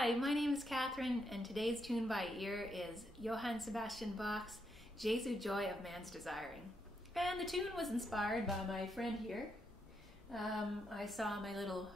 Hi, my name is Catherine, and today's tune by ear is Johann Sebastian Bach's Jesu Joy of Man's Desiring. And the tune was inspired by my friend here. Um, I saw my little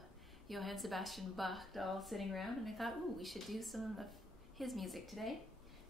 Johann Sebastian Bach doll sitting around, and I thought, ooh, we should do some of his music today.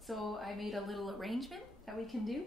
So I made a little arrangement that we can do.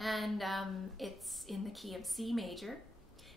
And um, it's in the key of C major,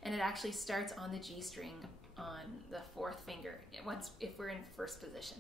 and it actually starts on the G string on the fourth finger once if we're in first position.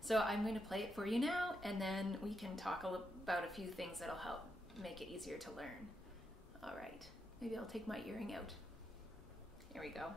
So I'm going to play it for you now, and then we can talk about a few things that'll help make it easier to learn. All right, maybe I'll take my earring out. Here we go.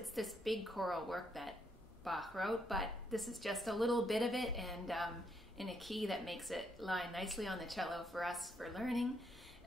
It's this big choral work that Bach wrote, but this is just a little bit of it and um, in a key that makes it lie nicely on the cello for us for learning.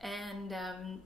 And um,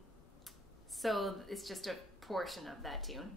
so it's just a portion of that tune.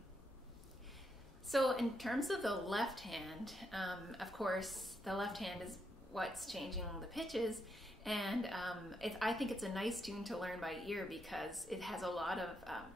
So in terms of the left hand, um, of course, the left hand is what's changing the pitches. And um, it, I think it's a nice tune to learn by ear because it has a lot of um,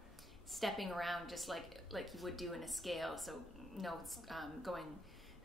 stepping around just like like you would do in a scale. So notes um, going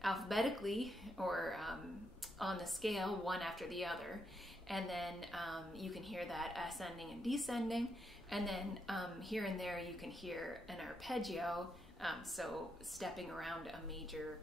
alphabetically or um, on the scale one after the other, and then um, you can hear that ascending and descending, and then um, here and there you can hear an arpeggio. Um, so stepping around a major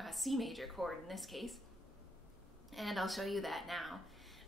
uh, C major chord in this case, and I'll show you that now.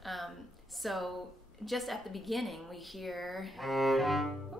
Um, so just at the beginning, we hear,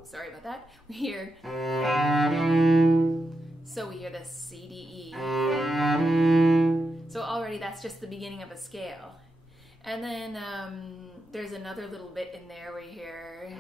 sorry about that, we hear, so we hear the C, D, E. So already that's just the beginning of a scale. And then um, there's another little bit in there where you hear,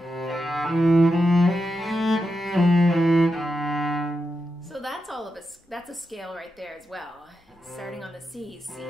so that's all of a, that's a scale right there as well. Starting on the C, C, D, E,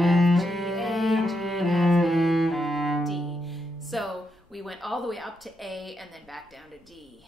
F, G, A, G, F, we went all the way up to A and then back down to D.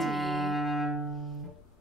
D.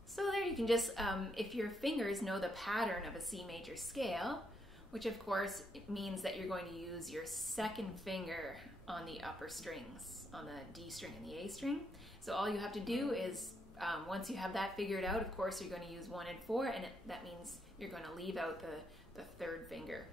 So there you can just, um, if your fingers know the pattern of a C major scale, which of course means that you're going to use your second finger on the upper strings, on the D string and the A string. So all you have to do is, um, once you have that figured out, of course you're going to use one and four, and it, that means you're going to leave out the, the third finger.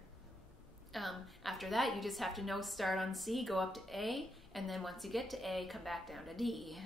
Um, after that, you just have to know start on C, go up to A, and then once you get to A, come back down to D.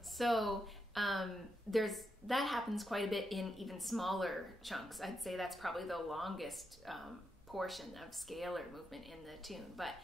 So um, there's that happens quite a bit in even smaller chunks. I'd say that's probably the longest um, portion of scalar movement in the tune, but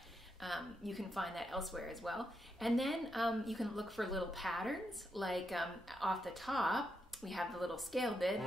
um, you can find that elsewhere as well. And then um, you can look for little patterns, like um, off the top, we have the little scale bit.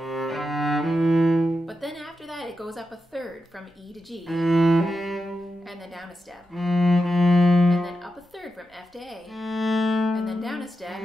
But then after that, it goes up a third from E to G, and then down a step. And then up a third from F to A, and then down a step.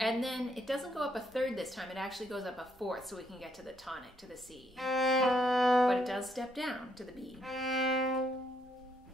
And then it doesn't go up a third this time, it actually goes up a fourth so we can get to the tonic, to the C. But it does step down to the B.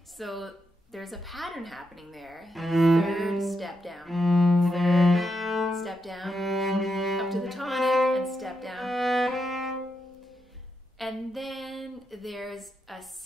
So there's a pattern happening there. Third step down,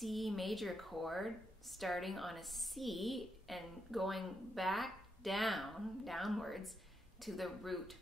C major chord starting on a C and going back down, downwards to the root.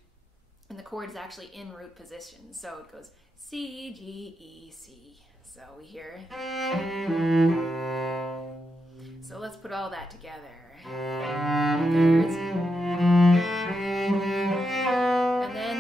And the chord is actually in root position. So it goes C, G, E, C. So we hear. So let's put all that together. Thirds. And then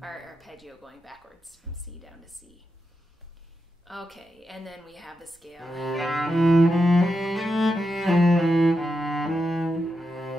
our arpeggio going backwards from C down to C. Okay, and then we have the scale.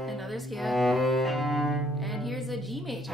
Another scale. And here's a G major.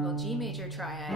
Little G major triad.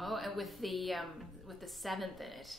Oh, and with the um, with the seventh in it.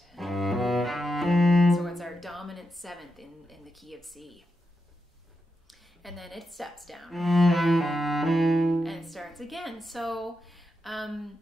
So it's our dominant seventh in, in the key of C. And then it steps down and it starts again. So um,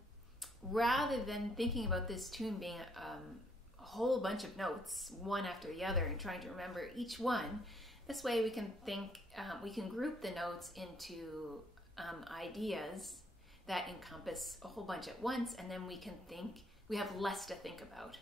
rather than thinking about this tune being um, a whole bunch of notes, one after the other, and trying to remember each one, this way we can think, um, we can group the notes into um, ideas that encompass a whole bunch at once, and then we can think, we have less to think about.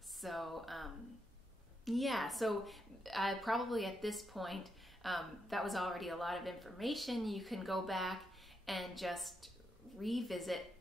So, um, yeah, so uh, probably at this point, um, that was already a lot of information. You can go back and just revisit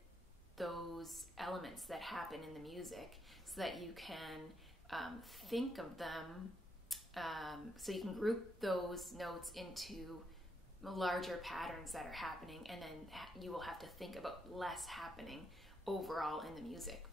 those elements that happen in the music so that you can um, think of them um, so you can group those notes into larger patterns that are happening and then you will have to think about less happening overall in the music.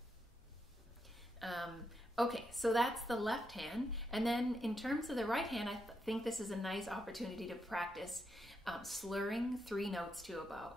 Um, okay so that's the left hand. And then in terms of the right hand i th- think this is a nice opportunity to practice um, slurring three notes to a bow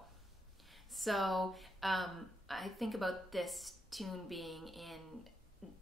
so um, I think about this tune being in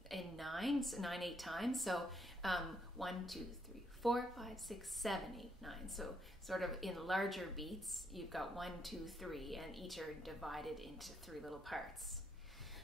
in nines, nine eight times. So um, one, two, three, four, five, six, seven, eight, nine. So sort of in larger beats, you've got one, two, three, and each are divided into three little parts.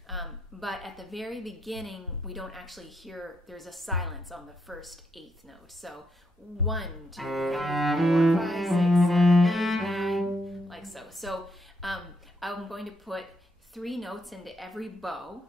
Um, but at the very beginning, we don't actually hear, there's a silence on the first eighth note. So one, two, three, four, five, six, seven, eight, nine, like so. So um, I'm going to put three notes into every bow,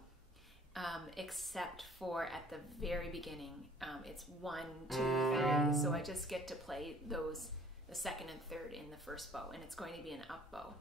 um, except for at the very beginning. Um, it's one, two, three. So I just get to play those, the second and third in the first bow, and it's going to be an up bow.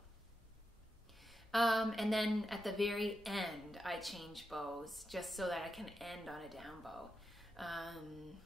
Um, and then at the very end, I change bows just so that I can end on a down bow. Um,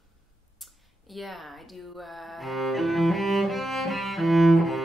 yeah, I do. Uh,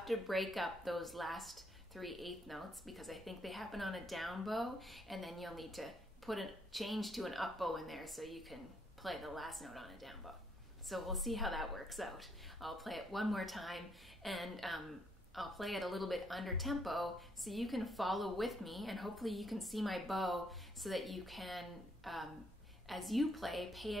break up those last three eighth notes because I think they happen on a down bow, and then you'll need to put a change to an up bow in there so you can play the last note on a down bow. So we'll see how that works out. I'll play it one more time, and um, I'll play it a little bit under tempo so you can follow with me, and hopefully you can see my bow so that you can um, as you play, pay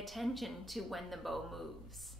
attention to when the bow moves.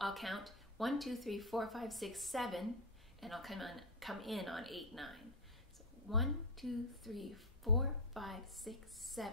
I'll count one, two, three, four, five, six, seven, and I'll come on come in on eight, nine. So one, two, three, four, five, six, seven.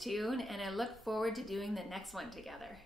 Tune, and I look forward to doing the next one together.